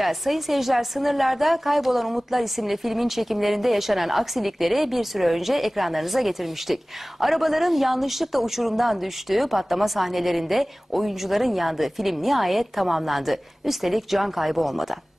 Ya, sayın seyirciler sınırlarda Kaybolan Umutlar isimli filmin çekimlerinde yaşanan aksilikleri bir süre önce ekranlarınıza getirmiştik. Arabaların yanlışlıkla uçurumdan düştüğü patlama sahnelerinde oyuncuların yandığı film nihayet tamamlandı. Üstelik can kaybı olmadan.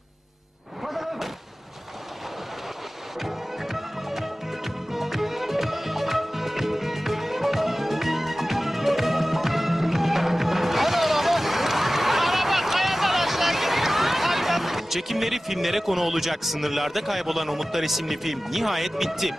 Çekimleri filmlere konu olacak Sınırlarda Kaybolan Umutlar isimli film nihayet bitti.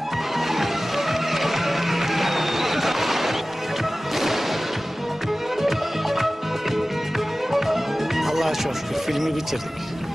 Allah'a çok şükür filmi bitirdik.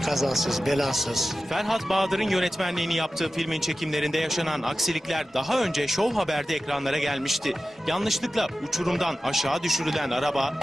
Kazasız, belasız. Ferhat Bahadır'ın yönetmenliğini yaptığı filmin çekimlerinde yaşanan aksilikler daha önce Show Haber'de ekranlara gelmişti. Yanlışlıkla uçurumdan aşağı düşürülen araba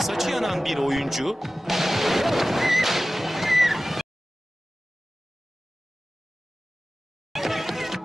saçı yanan bir oyuncu.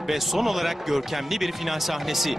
Ve son olarak görkemli bir final sahnesi.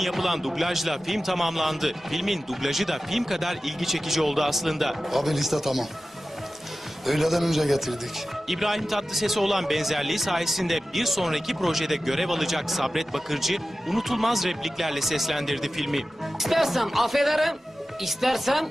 Yapılan dublajla film tamamlandı. Filmin dublajı da film kadar ilgi çekici oldu aslında. Abi liste tamam. Öğleden önce getirdik. İbrahim Tatlıses'e olan benzerliği sayesinde bir sonraki projede görev alacak Sabret Bakırcı unutulmaz repliklerle seslendirdi filmi. İstersem affederim, istersen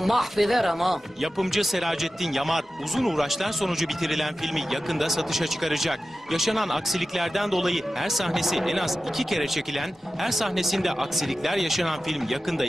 mahvederim ha. Yapımcı Seracettin Yamar uzun uğraşlar sonucu bitirilen filmi yakında satışa çıkaracak. Yaşanan aksiliklerden dolayı her sahnesi en az iki kere çekilen, her sahnesinde aksilikler yaşanan film yakında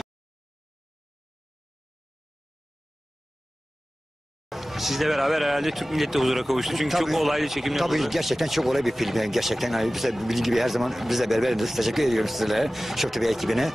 Sizle beraber herhalde Türk milleti de huzura kavuştu. Çünkü çok olaylı çekimler Tabii oldu. gerçekten çok olay bir film. Yani gerçekten hani bize bildiği gibi her zaman bize beraberiz. Teşekkür ediyorum sizlere. Şok TV ekibine.